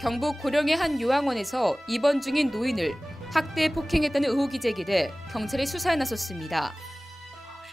경북 고령의 한 요양원에서 입원 중인 노인을 학대 폭행했다는 의혹이 제기돼 경찰이 수사에 나섰습니다.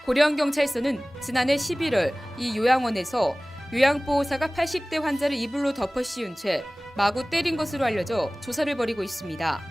고령경찰서는 지난해 11월 이 요양원에서 요양보호사가 80대 환자를 이불로 덮어 씌운 채 마구 때린 것으로 알려져 조사를 벌이고 있습니다.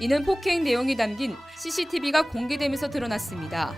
이는 폭행 내용이 담긴 CCTV가 공개되면서 드러났습니다.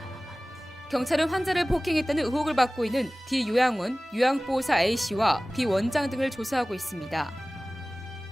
경찰은 환자를 폭행했다는 의혹을 받고 있는 D 요양원 요양보호사 A씨와 B 원장 등을 조사하고 있습니다.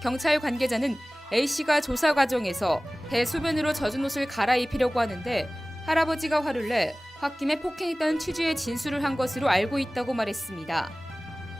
경찰 관계자는 A씨가 조사 과정에서 대소변으로 젖은 옷을 갈아입히려고 하는데 할아버지가 화를 내 홧김에 폭행했다는 취지의 진술을 한 것으로 알고 있다고 말했습니다.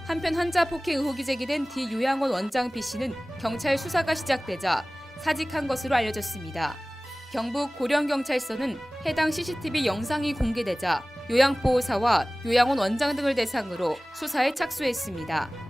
한편 환자 폭행 의혹이 제기된 D 요양원 원장 B 씨는 경찰 수사가 시작되자 사직한 것으로 알려졌습니다. 경북 고령경찰서는 해당 CCTV 영상이 공개되자 요양보호사와 요양원 원장 등을 대상으로 수사에 착수했습니다.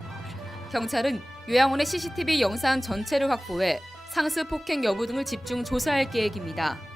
경찰은 요양원의 CCTV 영상 전체를 확보해 상습 폭행 여부 등을 집중 조사할 계획입니다.